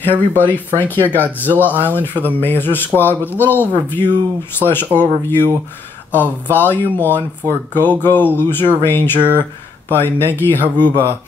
Hey everybody, Frank here, got Godzilla Island for the Maser Squad with a little review slash overview of Volume 1 for Go Go Loser Ranger by Negi Haruba.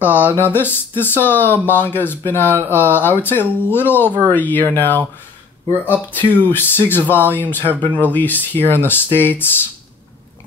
Uh, now this this uh, manga has been out, uh, I would say a little over a year now. We're up to six volumes have been released here in the States.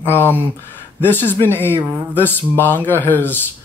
Um, this has been a, this manga has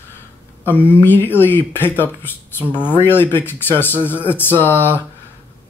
immediately picked up some really big successes. It's uh,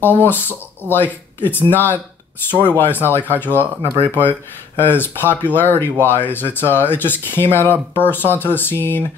almost like it's not story wise, not like Kaiju number eight, but as popularity wise, it's uh, it just came out, of burst onto the scene,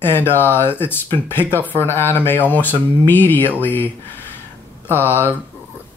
and uh, it's been picked up for an anime almost immediately. Uh,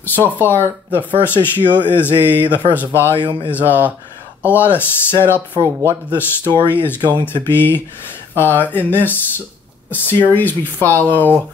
so far, the first issue is a the first volume is a uh, a lot of setup for what the story is going to be. Uh, in this series, we follow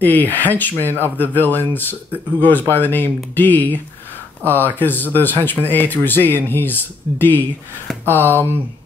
a henchman of the villains who goes by the name D, because uh, there's henchmen A through Z, and he's D. Um,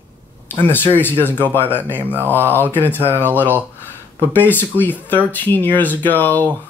in the series, he doesn't go by that name, though. I'll get into that in a little. But basically, 13 years ago,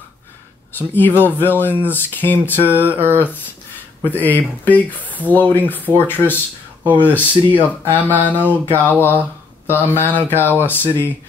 some evil villains came to Earth with a big floating fortress over the city of Amanogawa the Amanogawa city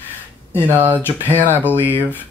in uh, Japan, I believe.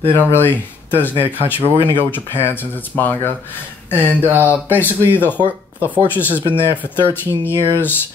They don't really designate a country, but we're going to go with Japan since it's manga. And uh, basically, the the fortress has been there for 13 years,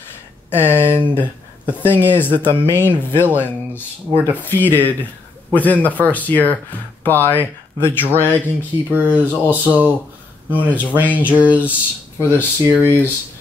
and the thing is that the main villains were defeated within the first year by the Dragon Keepers, also known as Rangers for this series.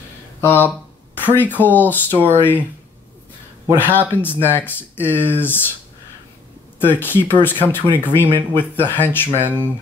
Uh, pretty cool story what happens next is the keepers come to an agreement with the henchmen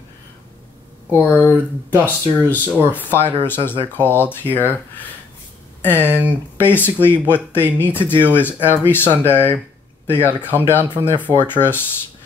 or dusters or fighters as they're called here. And basically what they need to do is every sunday they got to come down from their fortress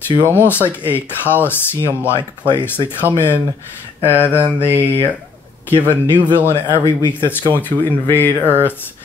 to almost like a coliseum like place. They come in and then they give a new villain every week that's going to invade earth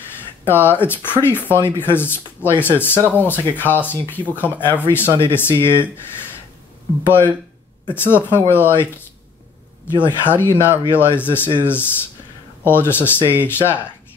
uh, it's pretty funny because it's like I said, it's set up almost like a costume. People come every Sunday to see it, but it's to the point where like you're like, how do you not realize this is all just a staged act?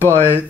But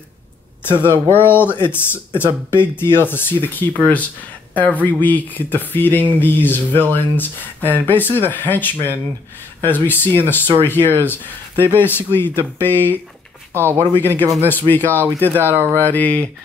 to the world, it's it's a big deal to see the keepers every week defeating these villains and basically the henchmen as we see in the story here is they basically debate oh, what are we going to give them this week? Oh, we did that already.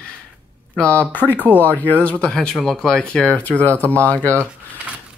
Uh, pretty cool out here. This is what the henchmen look like here throughout the manga.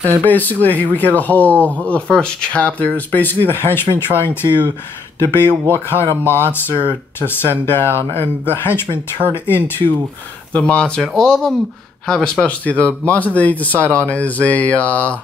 And basically, we get a whole, the first chapter is basically the henchmen trying to debate what kind of monster to send down. And the henchmen turn into the monster. And all of them have a specialty. The monster they decide on is a uh,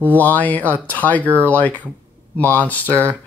lion, a tiger-like monster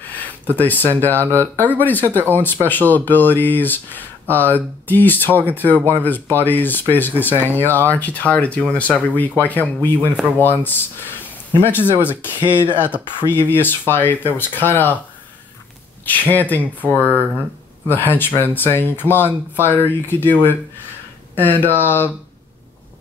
that they send down. But everybody's got their own special abilities. Uh, D's talking to one of his buddies, basically saying, "You know, aren't you tired of doing this every week? Why can't we win for once?" He mentions there was a kid at the previous fight that was kind of chanting for the henchman, saying, "Come on, fighter, you could do it." And uh,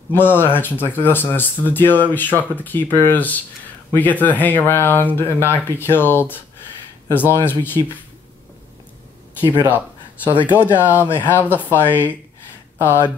one other henchman's like, "Listen, this is the deal that we struck with the keepers we get to hang around and not be killed as long as we keep keep it up. So they go down, they have the fight. Uh,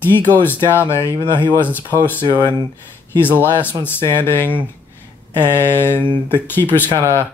D goes down there even though he wasn't supposed to, and he's the last one standing. And the keepers kind of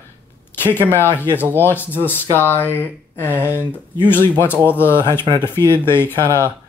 kick him out. He gets launched into the sky, and usually once all the henchmen are defeated, they kind of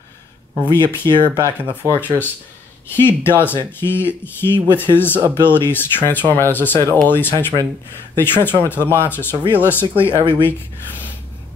reappear back in the fortress. He doesn't. He he with his abilities to transform, as I said, all these henchmen they transform into the monster. So realistically, every week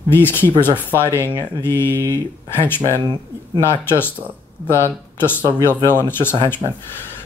these keepers are fighting the henchmen, not just the just a real villain. It's just a henchman.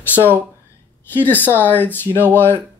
So he decides, you know what?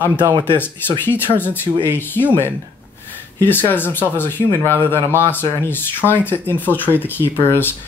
I'm done with this. So he turns into a human. He disguises himself as a human rather than a monster, and he's trying to infiltrate the keepers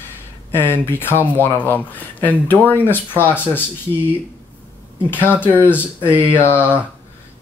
and become one of them. And during this process, he encounters a uh,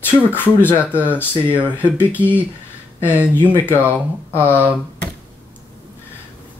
two recruiters at the studio, Hibiki and Yumeko. Uh,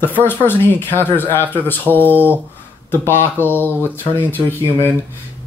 the first person he encounters after this whole debacle with turning into a human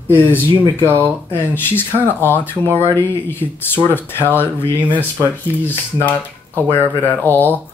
is Yumeko, and she's kind of on to him already. You could sort of tell it reading this, but he's not aware of it at all.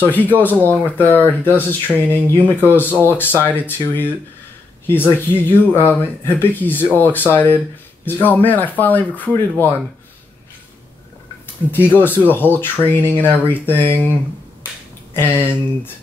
So he goes along with her. He does his training. Yumeko's all excited too. He he's like you you um, Hibiki's all excited. He's like, oh man, I finally recruited one. He goes through the whole training and everything, and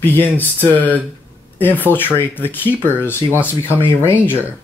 begins to infiltrate the keepers. He wants to become a ranger.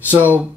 So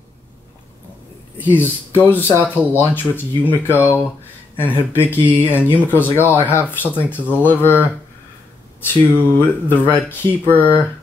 he goes out to lunch with Yumeko and Hibiki, and Yumeko's like, "Oh, I have something to deliver to the Red Keeper.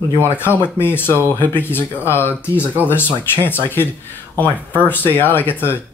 Do you want to come with me?" So Hibiki's like, uh, "D's like, oh, this is my chance. I could, on my first day out, I get to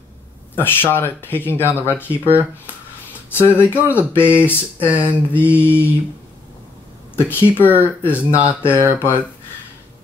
a shot at taking down the Red Keeper." So they go to the base, and the the keeper is not there, but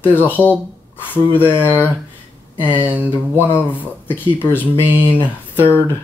there's a whole crew there, and one of the keeper's main third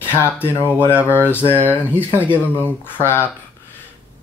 captain or whatever is there, and he's kind of giving him crap.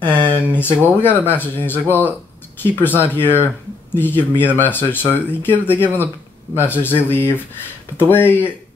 And he's like, "Well, we got a message," and he's like, "Well, keeper's not here. You give me the message." So he give they give him the message. They leave, but the way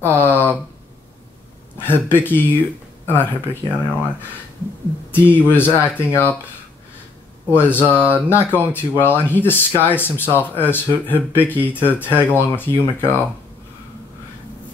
uh, Hibiki, not Hibiki, I don't know why, D was acting up was uh, not going too well, and he disguised himself as Hibiki to tag along with Yumeko.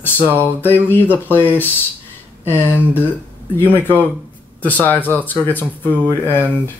So they leave the place, and Yumeko decides, oh, let's go get some food, and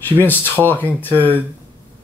she begins talking to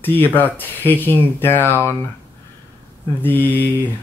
D about taking down the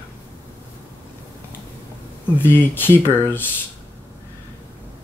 the keepers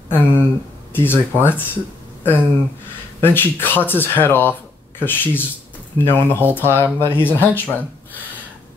and D's like what and then she cuts his head off because she's known the whole time that he's a henchman.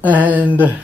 And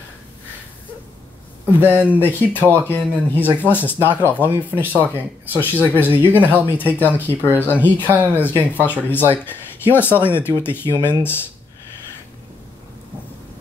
then they keep talking, and he's like, "Listen, knock it off. Let me finish talking." So she's like, "Basically, you're gonna help me take down the keepers." And he kind of is getting frustrated. He's like, he wants nothing to do with the humans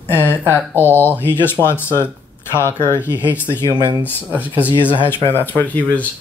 and, at all. He just wants to conquer. He hates the humans uh, because he is a henchman. That's what he was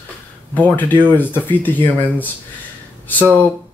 born to do: is defeat the humans. So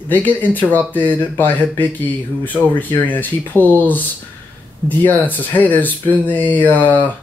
they get interrupted by Hibiki, who's overhearing this. He pulls Dia and says, "Hey, there's been a uh,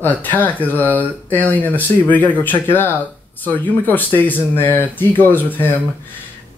attack. There's a alien in the city, but you gotta go check it out." So Yumeko stays in there. D goes with him,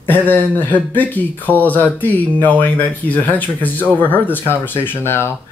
and then Hibiki calls out D, knowing that he's a henchman because he's overheard this conversation now.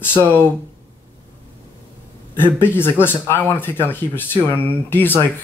So Hibiki's like, "Listen, I want to take down the keepers too," and D's like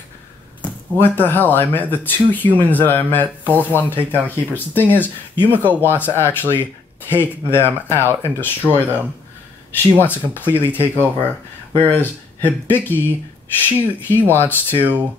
what the hell? I met the two humans that I met both want to take down the keepers. The thing is, Yumeko wants to actually take them out and destroy them. She wants to completely take over. Whereas Hibiki, she he wants to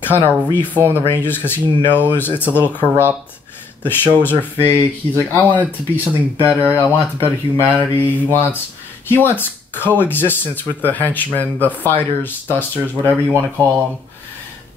kind of reform the Rangers because he knows it's a little corrupt. The shows are fake. He's like, I want it to be something better. I want it to better humanity. He wants he wants coexistence with the henchmen, the fighters, dusters, whatever you want to call them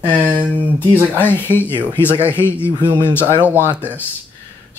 and he's like, I hate you. He's like, I hate you humans. I don't want this.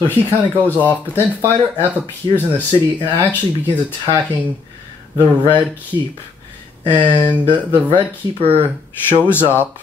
So he kind of goes off, but then Fighter F appears in the city and actually begins attacking the Red Keep. And the Red Keeper shows up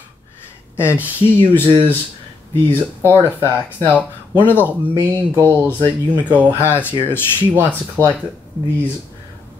and he uses these artifacts. Now, one of the main goals that Yumeko has here is she wants to collect these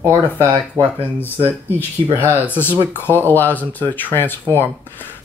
artifact weapons that each keeper has. This is what allows them to transform.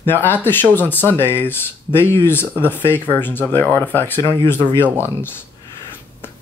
Now, at the shows on Sundays, they use the fake versions of their artifacts. They don't use the real ones.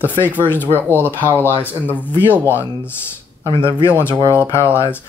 The fake versions where all the power lies, and the real ones, I mean, the real ones are where all the power lies,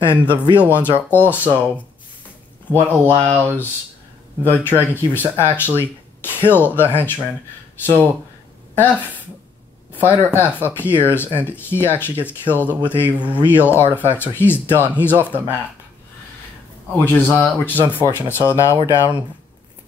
and the real ones are also what allows the Dragon Keepers to actually kill the henchmen. So, F, Fighter F appears, and he actually gets killed with a real artifact. So he's done. He's off the map which is uh, which is unfortunate. So now we're down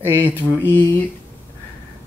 A through E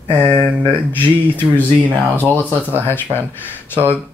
and G through Z now is all that's left of the henchman. So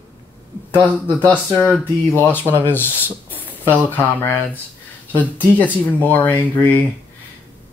the Duster D lost one of his fellow comrades. So D gets even more angry,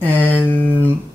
and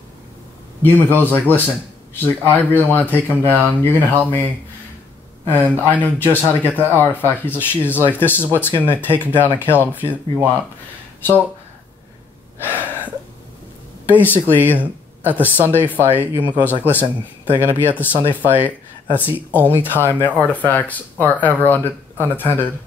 Yumeko's like, "Listen," she's like, "I really want to take him down. You're gonna help me." And I know just how to get the artifact. He's, she's like, this is what's going to take him down and kill him if you, you want. So basically, at the Sunday fight, Yumeko's like, listen, they're going to be at the Sunday fight. That's the only time their artifacts are ever un- unattended.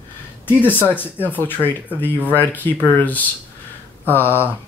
D decides to infiltrate the Red Keeper's uh,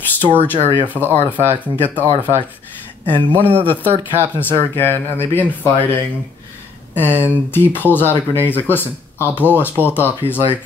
storage area for the artifact and get the artifact. And one of the, third captain's there again, and they begin fighting. And D pulls out a grenade. He's like, "Listen, I'll blow us both up." He's like,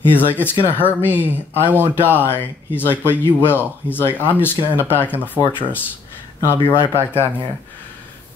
"He's like, it's gonna hurt me. I won't die." He's like, "But you will." He's like, "I'm just gonna end up back in the fortress, and I'll be right back down here."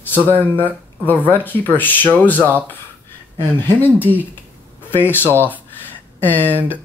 So then the, the Red Keeper shows up, and him and D face off, and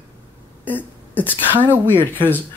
it, it's kind of weird because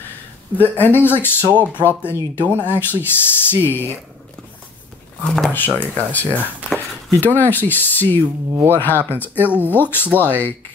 the ending's like so abrupt and you don't actually see I'm gonna show you guys here. You don't actually see what happens. It looks like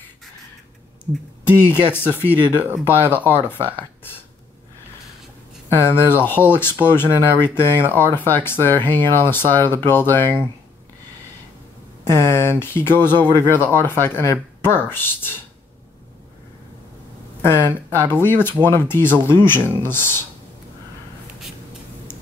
D gets defeated by the artifact. And there's a whole explosion and everything. The artifact's there hanging on the side of the building. And he goes over to grab the artifact and it bursts and I believe it's one of these illusions.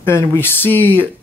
And we see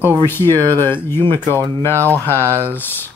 over here that Yumeko now has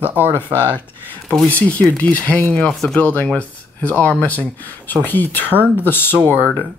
the artifact, but we see here D's hanging off the building with his arm missing. So he turned the sword,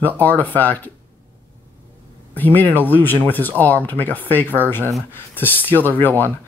the artifact, he made an illusion with his arm to make a fake version to steal the real one.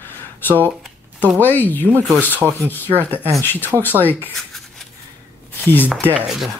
So the way Yumeko is talking here at the end, she talks like he's dead,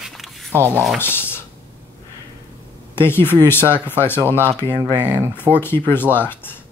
almost. Thank you for your sacrifice, it will not be in vain. Four keepers left.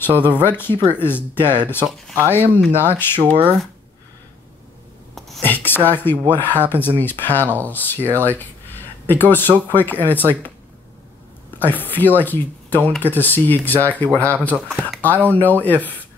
So the red keeper is dead. So I am not sure exactly what happens in these panels here. Like, it goes so quick and it's like, I feel like you don't get to see exactly what happens. So I don't know if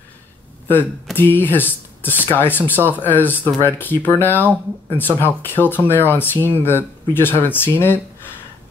the D has disguised himself as the Red Keeper now and somehow killed him there on scene that we just haven't seen it.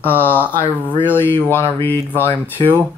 Uh, I really want to read Volume 2.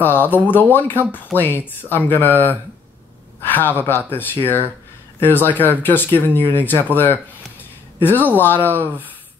Uh, the, the one complaint I'm going to have about this here is like I've just given you an example there is there's a lot of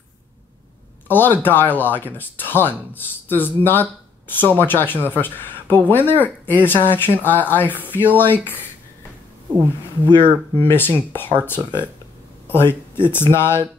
a lot of dialogue in this tons there's not so much action in the first but when there is action I, I feel like we're missing parts of it. Like it's not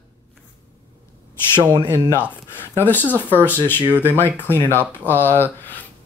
shown enough. Now this is a first issue. They might clean it up. Uh,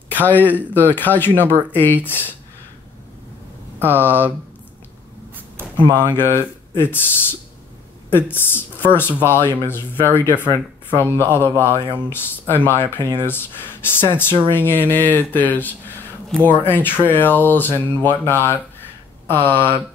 Kai, the Kaiju number eight uh, manga. It's its first volume is very different from the other volumes. In my opinion, there's censoring in it. There's more entrails and whatnot. Uh,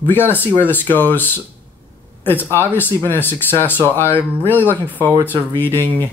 we got to see where this goes. It's obviously been a success, so I'm really looking forward to reading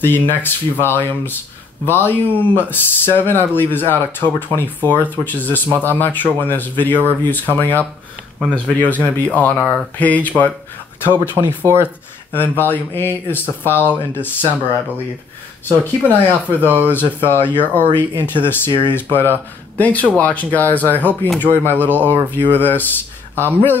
the next few volumes. Volume 7, I believe, is out October 24th, which is this month. I'm not sure when this video review is coming up, when this video is going to be on our page, but October 24th. And then Volume 8 is to follow in December, I believe. So keep an eye out for those if uh, you're already into this series. But uh, thanks for watching, guys. I hope you enjoyed my little overview of this. I'm really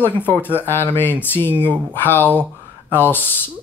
looking forward to the anime and seeing how else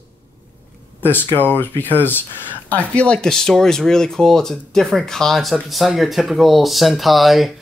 this goes because I feel like the story is really cool. It's a different concept. It's not your typical Sentai.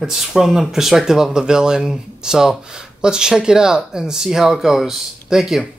It's from the perspective of the villain. So let's check it out and see how it goes. Thank you.